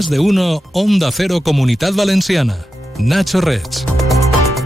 Más de uno, Onda Cero Comunidad Valenciana. Nacho Reds.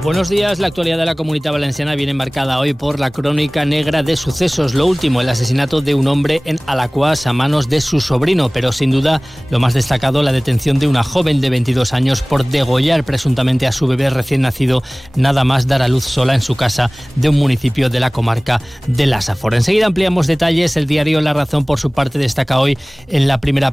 Buenos días. La actualidad de la comunidad valenciana viene marcada hoy por la crónica negra de sucesos. Lo último, el asesinato de un hombre en Alacuas a manos de su sobrino, pero sin duda lo más destacado, la detención de una joven de 22 años por degollar presuntamente a su bebé recién nacido, nada más dar a luz sola en su casa de un municipio de la comarca de Lasafor. Enseguida ampliamos detalles. El diario La Razón, por su parte, destaca hoy en la primera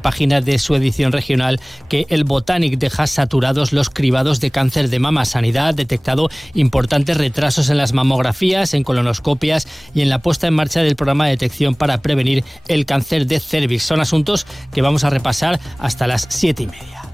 página de su edición regional que el Botanic deja saturados los cribados de cáncer de mama. Sanidad detectado importantes retrasos en las mamografías, en colonoscopias y en la puesta en marcha del programa de detección para prevenir el cáncer de cervix. Son asuntos que vamos a repasar hasta las siete y media.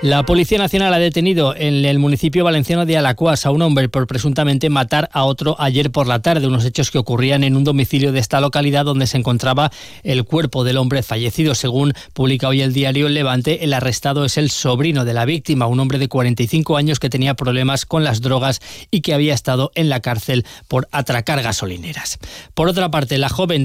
La Policía Nacional ha detenido en el municipio valenciano de Alacuas a un hombre por presuntamente matar a otro ayer por la tarde, unos hechos que ocurrían en un domicilio de esta localidad donde se encontraba el cuerpo del hombre fallecido. Según publica hoy el diario El Levante, el arrestado es el sobrino de la víctima, un hombre de 45 años que tenía problemas con las drogas y que había estado en la cárcel por atracar gasolineras. Por otra parte, la joven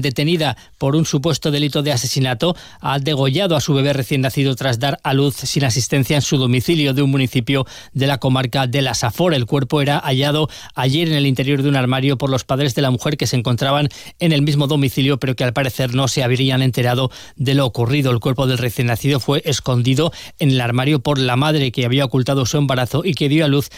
detenida por un supuesto delito de asesinato ha degollado a su bebé recién nacido tras dar a luz sin asistencia en su domicilio de un municipio de la comarca de la Safor. El cuerpo era hallado ayer en el interior de un armario por los padres de la mujer que se encontraban en el mismo domicilio, pero que al parecer no se habrían enterado de lo ocurrido. El cuerpo del recién nacido fue escondido en el armario por la madre que había ocultado su embarazo y que dio a luz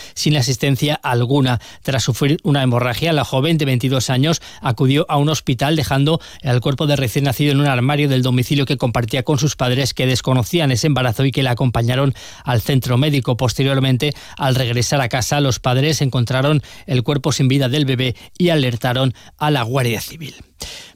sin asistencia alguna. Tras sufrir una hemorragia, la joven de 22 años acudió a un hospital dejando el cuerpo del recién nacido en un armario del domicilio que compartía con sus padres que desconocían ese embarazo y que la acompañaron al centro médico. Posteriormente, al regresar a casa, los padres encontraron el cuerpo sin vida del bebé y alertaron a la Guardia Civil.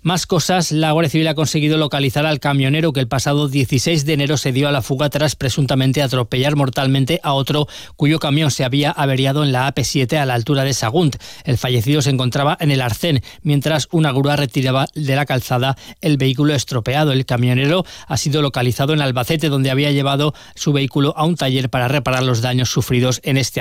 Más cosas, la Guardia Civil ha conseguido localizar al camionero que el pasado 16 de enero se dio a la fuga tras presuntamente atropellar mortalmente a otro cuyo camión se había averiado en la AP7 a la altura de Sagunt. El fallecido se encontraba en el Arcén, mientras una grúa retiraba de la calzada el vehículo estropeado. El camionero ha sido localizado en Albacete, donde había llevado su vehículo a un taller para reparar los daños sufridos en este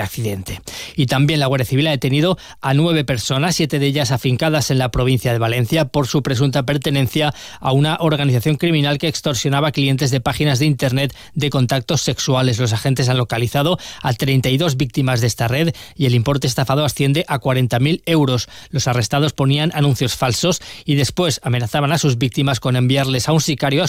accidente. Y también la Guardia Civil ha detenido a nueve personas, siete de ellas afincadas en la provincia de Valencia, por su presunta pertenencia a una organización criminal que extorsionaba clientes de páginas de Internet de contactos sexuales. Los agentes han localizado a 32 víctimas de esta red y el importe estafado asciende a 40.000 euros. Los arrestados ponían anuncios falsos y después amenazaban a sus víctimas con enviarles a un sicario a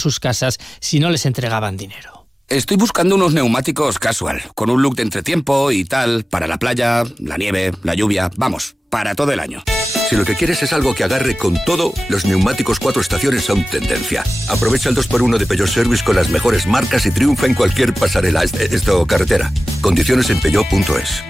sus casas si no les entregaban dinero. Estoy buscando unos neumáticos casual, con un look de entretiempo y tal, para la playa, la nieve, la lluvia, vamos, para todo el año. Si lo que quieres es algo que agarre con todo, los neumáticos cuatro estaciones son tendencia. Aprovecha el 2x1 de Peugeot Service con las mejores marcas y triunfa en cualquier pasarela, esto carretera. Condiciones en peugeot.es.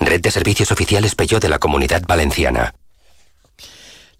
Red de servicios oficiales Peugeot de la Comunidad Valenciana.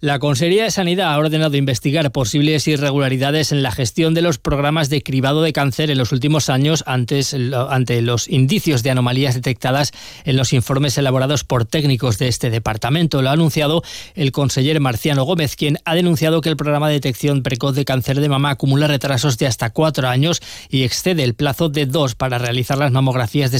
La Consejería de Sanidad ha ordenado investigar posibles irregularidades en la gestión de los programas de cribado de cáncer en los últimos años antes, ante los indicios de anomalías detectadas en los informes elaborados por técnicos de este departamento. Lo ha anunciado el conseller Marciano Gómez, quien ha denunciado que el programa de detección precoz de cáncer de mama acumula retrasos de hasta cuatro años y excede el plazo de dos para realizar las mamografías de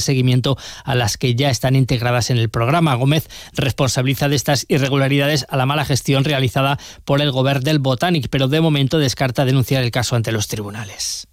seguimiento a las que ya están integradas en el programa. Gómez responsabiliza de estas irregularidades a la mala gestión realizada por el Gobierno del Botanic, pero de momento descarta denunciar el caso ante los tribunales.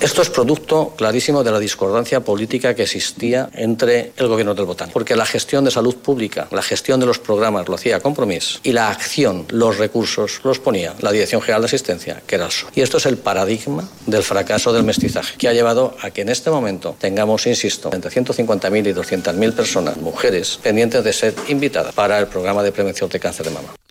Esto es producto clarísimo de la discordancia política que existía entre el gobierno del Botán, porque la gestión de salud pública, la gestión de los programas lo hacía Compromís y la acción, los recursos los ponía la Dirección General de Asistencia, que era el Y esto es el paradigma del fracaso del mestizaje, que ha llevado a que en este momento tengamos, insisto, entre 150.000 y 200.000 personas, mujeres, pendientes de ser invitadas para el programa de prevención de cáncer de mama.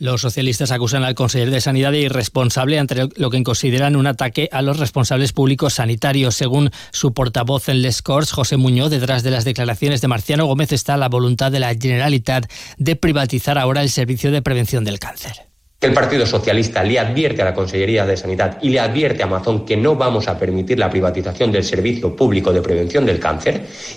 Los socialistas acusan al consejero de Sanidad de irresponsable ante lo que consideran un ataque a los responsables públicos sanitarios. Según su portavoz en Les Corts, José Muñoz, detrás de las declaraciones de Marciano Gómez está la voluntad de la Generalitat de privatizar ahora el servicio de prevención del cáncer. El Partido Socialista le advierte a la Consellería de Sanidad y le advierte a Amazon que no vamos a permitir la privatización del servicio público de prevención del cáncer.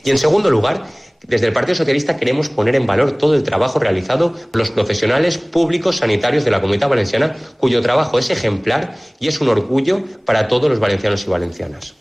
Y en segundo lugar, desde el Partido Socialista queremos poner en valor todo el trabajo realizado por los profesionales públicos sanitarios de la Comunidad Valenciana, cuyo trabajo es ejemplar y es un orgullo para todos los valencianos y valencianas.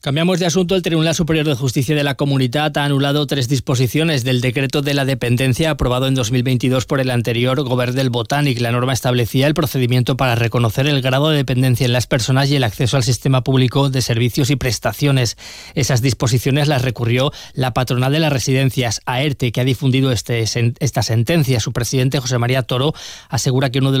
Cambiamos de asunto. El Tribunal Superior de Justicia de la Comunidad ha anulado tres disposiciones del decreto de la dependencia aprobado en 2022 por el anterior Gobierno del Botánic. La norma establecía el procedimiento para reconocer el grado de dependencia en las personas y el acceso al sistema público de servicios y prestaciones. Esas disposiciones las recurrió la patronal de las residencias, AERTE, que ha difundido este, esta sentencia. Su presidente, José María Toro, asegura que uno de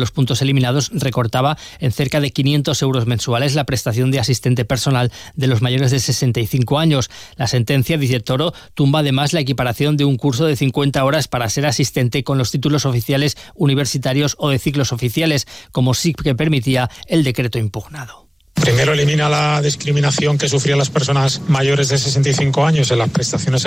los puntos eliminados recortaba en cerca de 500 euros mensuales la prestación de asistente personal de los mayores de 65 años. La sentencia, dice Toro, tumba además la equiparación de un curso de 50 horas para ser asistente con los títulos oficiales universitarios o de ciclos oficiales, como sí que permitía el decreto impugnado. Primero elimina la discriminación que sufrían las personas mayores de 65 años en las prestaciones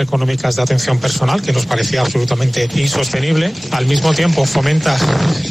económicas de atención personal, que nos parecía absolutamente insostenible. Al mismo tiempo fomenta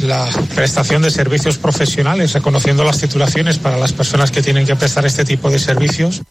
la prestación de servicios profesionales, reconociendo las titulaciones para las personas que tienen que prestar este tipo de servicios.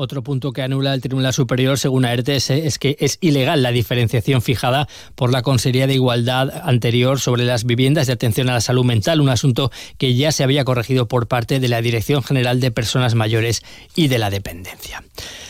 Otro punto que anula el Tribunal Superior, según AERTES, es que es ilegal la diferenciación fijada por la Consejería de Igualdad anterior sobre las viviendas de atención a la salud mental, un asunto que ya se había corregido por parte de la Dirección General de Personas Mayores y de la Dependencia.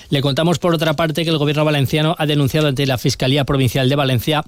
Le contamos, por otra parte, que el Gobierno valenciano ha denunciado ante la Fiscalía Provincial de Valencia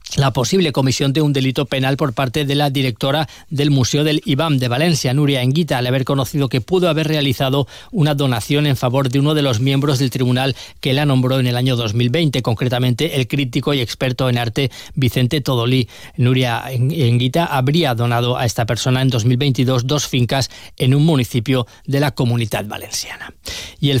la posible comisión de un delito penal por parte de la directora del Museo del IBAM de Valencia, Nuria Enguita, al haber conocido que pudo haber realizado una donación en favor de uno de los miembros del tribunal que la nombró en el año 2020, concretamente el crítico y experto en arte Vicente Todolí. Nuria Enguita habría donado a esta persona en 2022 dos fincas en un municipio de la comunidad valenciana. Y el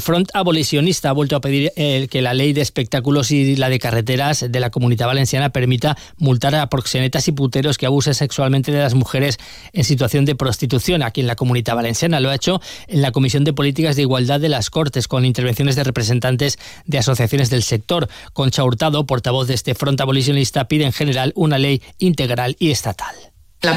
Front Abolicionista ha vuelto a pedir eh, que la ley de espectáculos y la de carreteras de la valenciana permita multar a proxenetas y puteros que abusen sexualmente de las mujeres en situación de prostitución aquí en la comunidad valenciana. Lo ha hecho en la Comisión de Políticas de Igualdad de las Cortes, con intervenciones de representantes de asociaciones del sector. Concha Hurtado, portavoz de este front abolicionista, pide en general una ley integral y estatal. La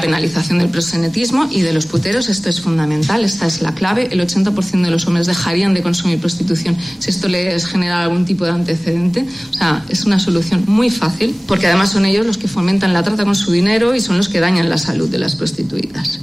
penalización del prosenetismo y de los puteros, esto es fundamental, esta es la clave. El 80% de los hombres dejarían de consumir prostitución si esto les genera algún tipo de antecedente. O sea, es una solución muy fácil, porque además son ellos los que fomentan la trata con su dinero y son los que dañan la salud de las prostituidas.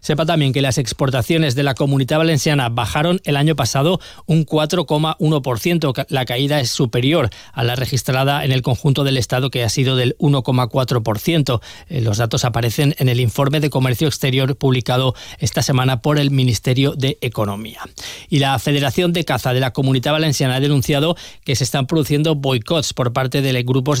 Sepa también que las exportaciones de la comunidad valenciana bajaron el año pasado un 4,1%. La caída es superior a la registrada en el conjunto del Estado, que ha sido del 1,4%. Eh, los datos aparecen en el informe de comercio exterior publicado esta semana por el Ministerio de Economía. Y la Federación de Caza de la Comunidad Valenciana ha denunciado que se están produciendo boicots por parte de grupos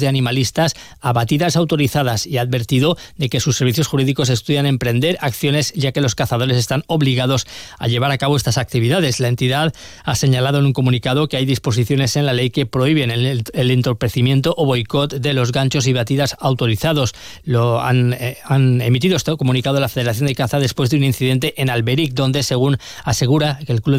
de animalistas a batidas autorizadas y ha advertido de que sus servicios jurídicos estudian emprender acciones ya que los cazadores están obligados a llevar a cabo estas actividades. La entidad ha señalado en un comunicado que hay disposiciones en la ley que prohíben el, entorpecimiento o boicot de los ganchos y batidas autorizados. Lo han, eh, han emitido este comunicado la Federación de Caza después de un incidente en Alberic, donde, según asegura, que el Club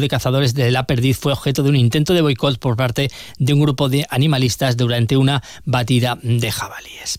de Cazadores de La Perdiz fue objeto de un intento de boicot por parte de un grupo de animalistas durante una batida de jabalíes.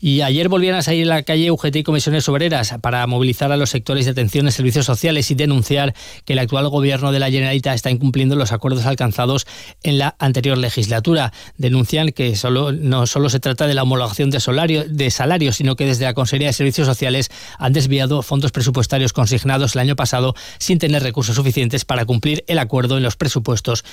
Y ayer volvían a salir a la calle UGT y comisiones obreras para movilizar a los sectores de atención en servicios sociales y denunciar que el actual gobierno de la Generalitat está incumpliendo los acuerdos alcanzados en la anterior legislatura. Denuncian que solo, no solo se trata de la homologación de, de salarios, sino que desde la Consejería de Servicios Sociales han desviado fondos presupuestarios consignados el año pasado sin tener recursos suficientes para cumplir el acuerdo en los presupuestos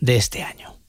de este año.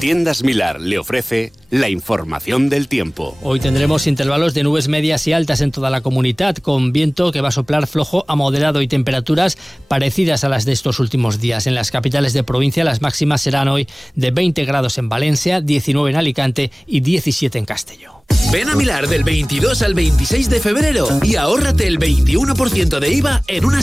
Tiendas Milar le ofrece la información del tiempo. Hoy tendremos intervalos de nubes medias y altas en toda la comunidad, con viento que va a soplar flojo a moderado y temperaturas parecidas a las de estos últimos días. En las capitales de provincia las máximas serán hoy de 20 grados en Valencia, 19 en Alicante y 17 en Castelló. Ven a Milar del 22 al 26 de febrero y ahórrate el 21% de IVA en una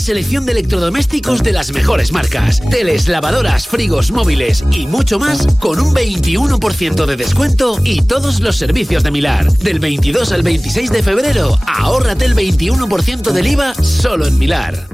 selección de electrodomésticos de las mejores marcas. Teles, lavadoras, frigos, móviles y mucho más con un 21% de descuento y todos los servicios de Milar. Del 22 al 26 de febrero, ahórrate el 21% del IVA solo en Milar.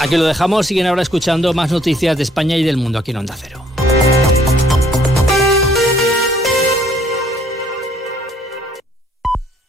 Aquí lo dejamos, siguen ahora escuchando más noticias de España y del mundo aquí en Onda Cero.